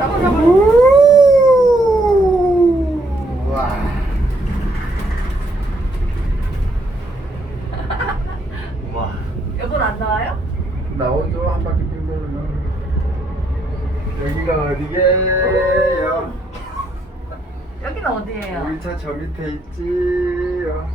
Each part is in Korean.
잡아 잡아. 와. 와. 여분 안 나와요? 나오죠 한 바퀴 빙 돌면. 여기가 어디게요? 여기는 어디예요? 우리 차 저 밑에 있지요.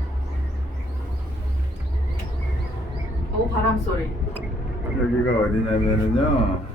오 바람 소리. 여기가 어디냐면은요.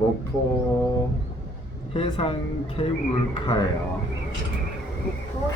목포 해상 케이블카예요.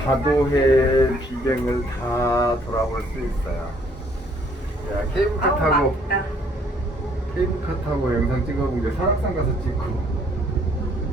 가도해 비경을 다 돌아볼 수 있어요. 야 케이블카 아우 타고 맑다. 케이블카 타고 영상 찍어보고 이제 설악산 가서 찍고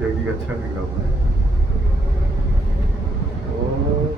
여기가 처음인가 보네. 오,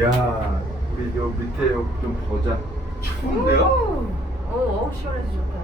야, 우리 요 밑에 요좀 보자. 추운데요? 오, 오, 오 시원해서 좋다.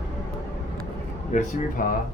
열심히 봐.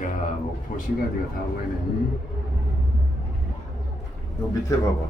야, 뭐 보신가지가 다 보이네. 요 밑에 봐봐.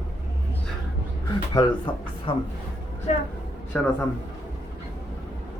8, 3, 3, 자, 샤나 3.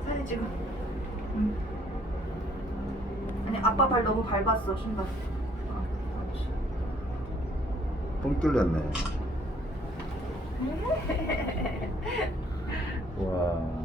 사진 찍어. 응. 아니 아빠 발 너무 밟았어 신발. 어, 그렇지. 뻥 뚫렸네. 와.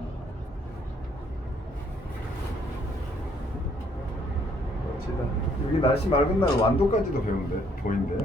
멋지다. 여기 날씨 맑은 날 완도까지도 배운데 보인대.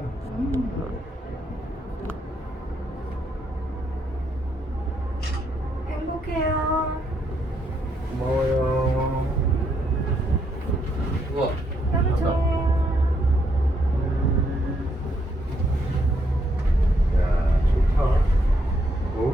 행복해요. 고마워요. 우와. 따뜻해요. 야 좋다. 오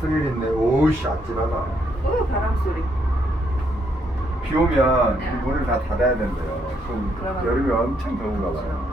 스릴 있네. 오씨 아찔하다. 오 바람 소리. 비 오면 이 문을 다 닫아야 된대요. 그럼 그러면- 여름에 엄청 더운가 봐요.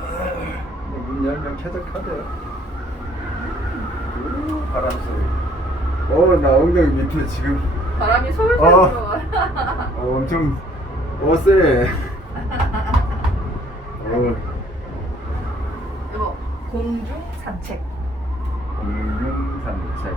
근데 문 열면 쾌적하대요. 오, 바람 소리. 어, 나 엉덩이 밑에 지금 바람이 솔솔 어. 들어와. 어, 엄청 어 쎄. 어, 이거 공중 산책. 공룡 산책.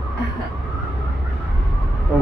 오, 오,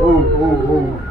오, 오, 오.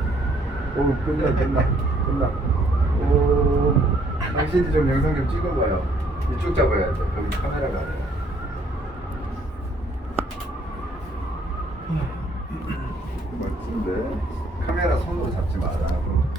오, 끝나, 끝나, 끝나. 오, 당신이 좀 영상 좀 찍어봐요. 이쪽 잡아야 돼. 거기 카메라가. 멋진데? 카메라 손으로 잡지 마라.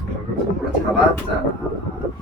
얼굴 손으로 잡았잖아.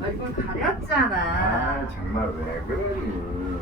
얼굴 가렸잖아. 아, 정말 왜 그러니?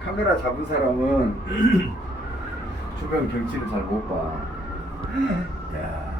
카메라 잡은 사람은 주변 경치를 잘 못 봐. 야,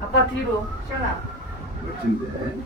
아빠 뒤로 시원아. 멋진데?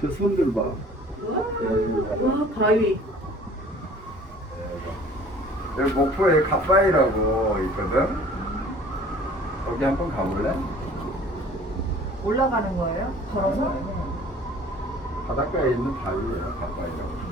저 손들 봐. 와 바위. 여기 목포에 갓바위라고 있거든? 거기 한번 가볼래? 올라가는 거예요? 걸어서? 바닷가에 있는 바위예요, 갓바위라고.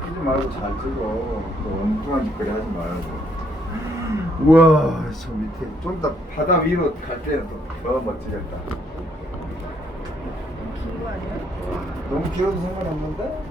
하지 말고 잘 찍어. 또 엉뚱한 짓거리 하지 말고. 우와, 저 밑에 좀더 바다 위로 갈 때는 또더 멋지겠다. 긴거 아니야? 너무 길어도 상관없는데?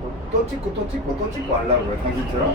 뭐또 찍고 또 찍고 또 찍고 하려고요, 당신처럼?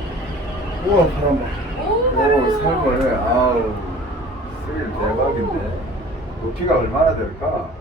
우와, 바람 봐. 오, 살벌해. 아우, 스릴 대박인데. 높이가 얼마나 될까?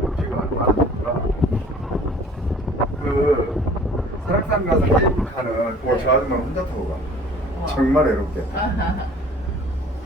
높이가 얼마나 될까? 그, 설악산 가서 케이블카는, 와, 저 아줌마 혼자 타고 가. 정말 외롭겠다.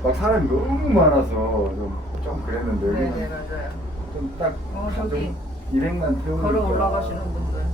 막 사람이 너무 많아서 좀, 좀 그랬는데, 네 네 여기는 맞아요. 좀딱 어, 저기 일행만 태우니까 걸어 올라가시는 분들.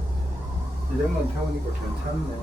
일행만 태우니까 괜찮네